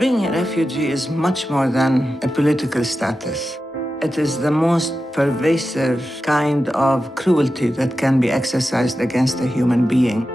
Being a refugee is much more than a political status. It is the most pervasive kind of cruelty that can be exercised against a human being.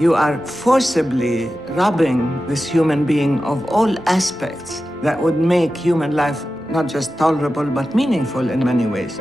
You are forcibly robbing this human being of all aspects that would make human life not just tolerable but meaningful in many ways.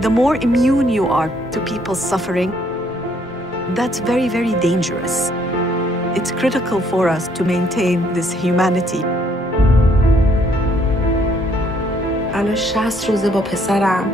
The more immune you are to people's suffering, that's very, very dangerous. It's critical for us to maintain this humanity. الان 60 روزه با پسرم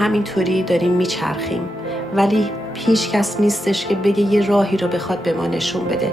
همینطوری داریم میچرخیم. ولی هیچ کس نیستش که بگه یه راهی رو بخواد به ما نشون بده.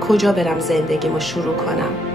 کجا برم زندگیمو شروع کنم؟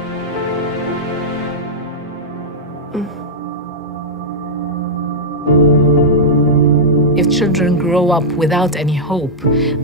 children grow up without any hope,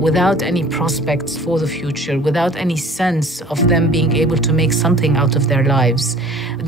without any prospects for the future, without any sense of them being able to make something out of their lives,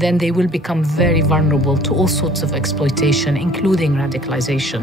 then they will become very vulnerable to all sorts of exploitation, including radicalization.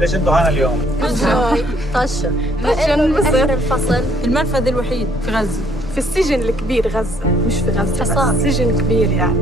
ليش انتوا هنا اليوم؟ طشة عشان آخر الفصل المنفذ الوحيد في غزة في السجن الكبير غزة مش في غزة حصار. بس سجن كبير يعني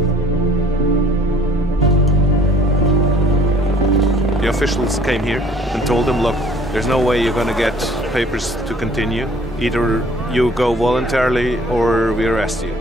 The officials came here and told them, look, there's no way you're going to get papers to continue. Either you go voluntarily or we arrest you.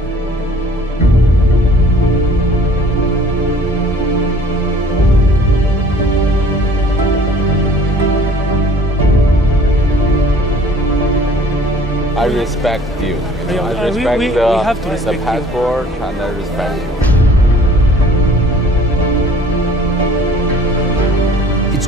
I respect you. you know, I uh, we- respect we- we the, have to the respect you. passport and I respect you.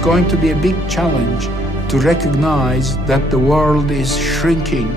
Going to be a big challenge to recognize that the world is shrinking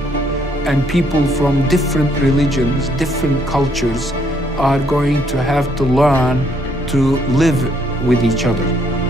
and people from different religions, different cultures are going to have to learn to live with each other.